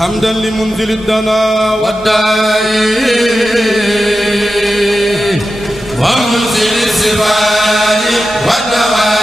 حمدا لمنزل الدنا والداعي ومنزل السباع والدواء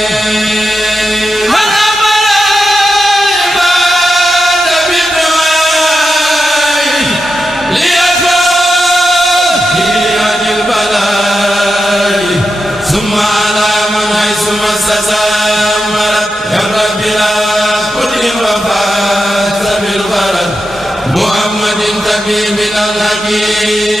Amen.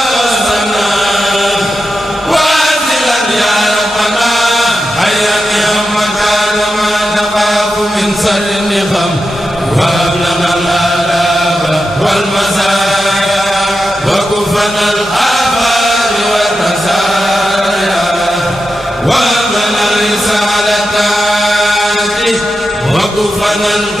من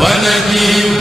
ونجيهم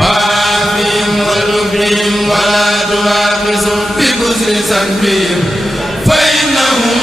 وعافهم ولبهم ولا تواخذهم بكسر سنبهم فإنهم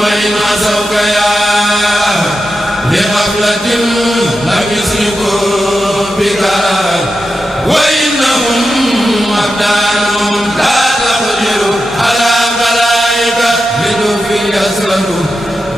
وإن عزوك يا لغفلة لم يسركوا بك. وإنهم أبدانهم لا تقدر على ملائكة لتوفي يسرهم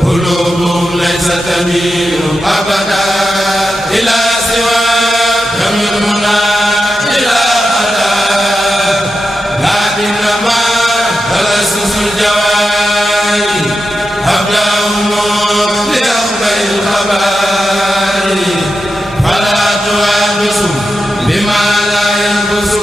قلوبهم ليست تميل أبدا.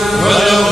Brother,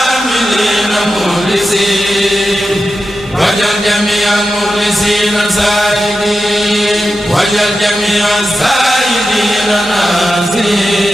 المخلصين واجعل جميع المخلصين سائلين واجعل جميع السائلين ناصرين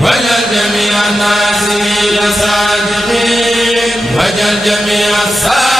واجعل جميع الناصرين صادقين واجعل جميع الصادقين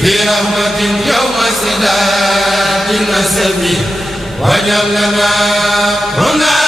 في رهبة يوم سداد النسب وجلنا هنا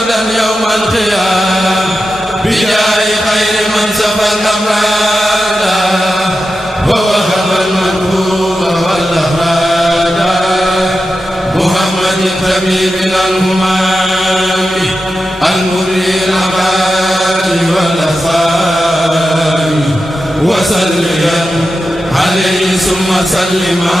سلما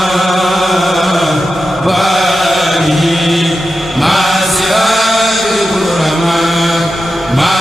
وآله مع سراج الكرماء مع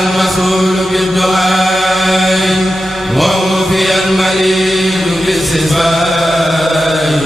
المسؤول بالدعاء ووفي المريض بالصفاء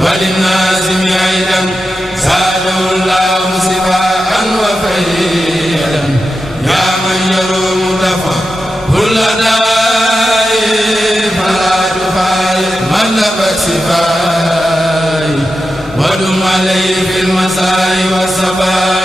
وللناس الشفاء ودم عليه في المساء والصباح